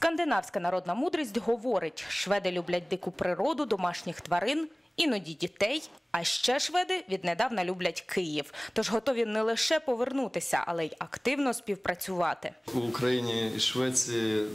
Скандинавська народна мудрість говорить, шведи люблять дику природу, домашніх тварин, іноді дітей. А ще шведи віднедавна люблять Київ, тож готові не лише повернутися, але й активно співпрацювати. У Україні і Швеції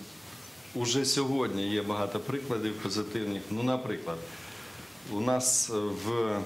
вже сьогодні є багато прикладів позитивних. Ну, наприклад, у нас в,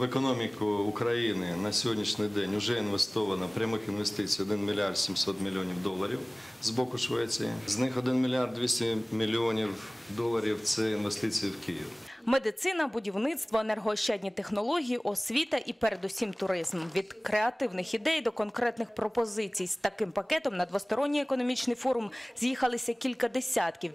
в економіку України на сьогоднішній день вже інвестовано прямих інвестицій 1 мільярд 700 мільйонів доларів з боку Швеції. З них 1 мільярд 200 мільйонів доларів це інвестиції в Київ. Медицина, будівництво, енергоощадні технології, освіта і передусім туризм. Від креативних ідей до конкретних пропозицій з таким пакетом на двосторонній економічний форум з'їхалися кілька десятків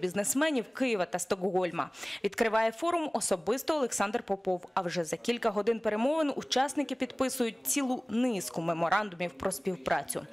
бізнесменів Києва та Стокгольма. Відкриває форум особисто Олександр Попов. А вже за кілька годин перемовин учасники підписують цілу низку меморандумів про співпрацю.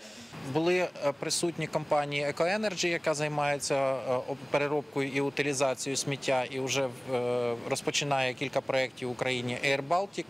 Були е, присутні компанії «Екоенерджі», яка займається е, переробкою і утилізацією сміття, і вже е, розпочинає кілька проєктів в Україні Air Baltic.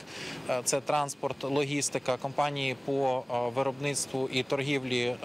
Е, Це транспорт, логістика, компанії по е, виробництву і торгівлі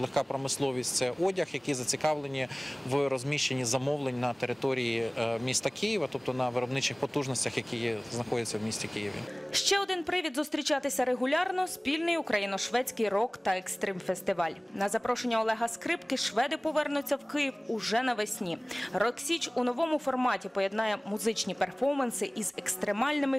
легка промисловість, це одяг, які зацікавлені в розміщенні замовлень на території міста Києва, тобто на виробничих потужностях, які знаходяться в місті Києві. Ще один привід зустрічатися регулярно – спільний україно-шведський рок та екстрим фестиваль. На запрошення Олега Скрипки шведи повернуться в Київ уже навесні. Роксіч у новому форматі поєднає музичні перформанси із екстремальними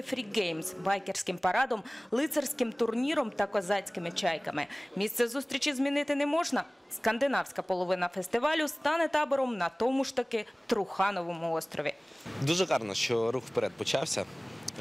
фрі-геймс, байкерським парадом, лицарським турніром та козацькими чайками. Місце зустрічі змінити не можна. Скандинавська половина фестивалю стане табором на тому ж таки Трухановому острові. Дуже гарно, що рух вперед почався.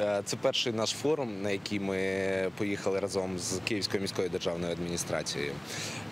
Е, Це перший наш форум, на який ми поїхали разом з Київською міською державною адміністрацією.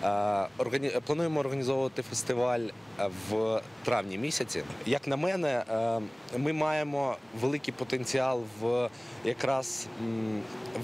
Е, Плануємо організовувати фестиваль в травні місяці. Як на мене, е, ми маємо великий потенціал в якраз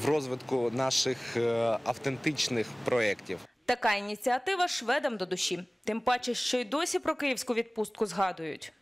в розвитку наших автентичних проєктів. Така ініціатива шведам до душі. Тим паче, що й досі про київську відпустку згадують.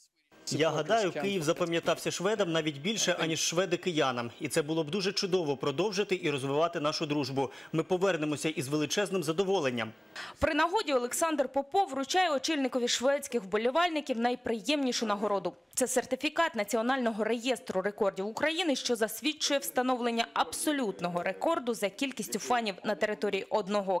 Я гадаю, Київ запам'ятався шведам навіть більше, аніж шведи киянам. І це було б дуже чудово продовжити і розвивати нашу дружбу. Ми повернемося із величезним задоволенням. При нагоді Олександр Попов вручає очільникові шведських вболівальників найприємнішу нагороду. Це сертифікат Національного реєстру рекордів України, що засвідчує встановлення абсолютного рекорду за кількістю фанів на території одного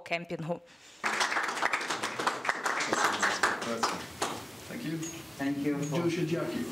кемпінгу. Дуже дякую.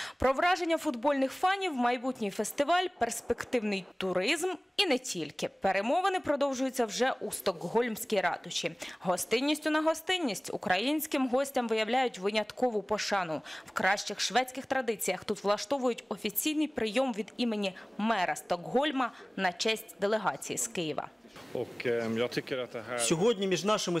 Про враження футбольних фанів, майбутній фестиваль, перспективний туризм і не тільки. Перемовини продовжуються вже у Стокгольмській ратуші. Гостинністю на гостинність українським гостям виявляють виняткову пошану. В кращих шведських традиціях тут влаштовують офіційний прийом від імені мера Стокгольма на честь делегації з Києва. Här... Сьогодні між нашими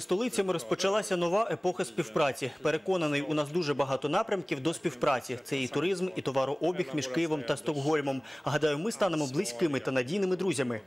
столицями розпочалася нова епоха співпраці. Переконаний, у нас дуже багато напрямків до співпраці. Це і туризм, і товарообіг між Києвом та Стокгольмом. Гадаю, ми станемо близькими та надійними друзями.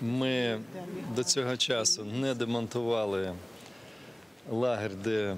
Ми до цього часу не демонтували лагер, де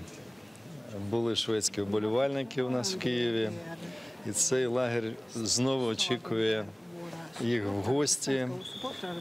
були шведські вболівальники у нас в Києві. І цей лагер знову очікує їх в гості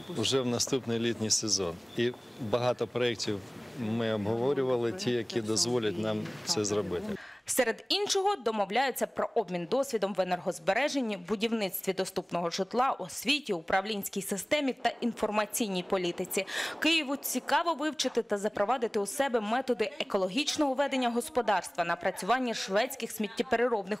вже в наступний літній сезон. І багато проєктів ми обговорювали, ті, які дозволять нам це зробити. Серед іншого домовляються про обмін досвідом в енергозбереженні, будівництві доступного житла, освіті, управлінській системі та інформаційній політиці. Києву цікаво вивчити та запровадити у себе методи екологічного ведення господарства, напрацювання шведських сміттєпереробних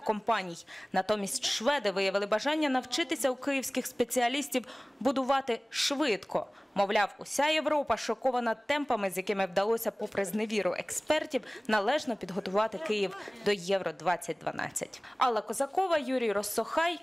компаній. Натомість шведи виявили бажання навчитися у київських спеціалістів будувати швидко. Мовляв, уся Європа шокована темпами, з якими вдалося, попри зневіру експертів, належно підготувати Київ до Євро 2012. Алла Козакова, Юрій Росохай,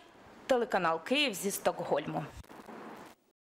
телеканал Київ зі Стокгольму.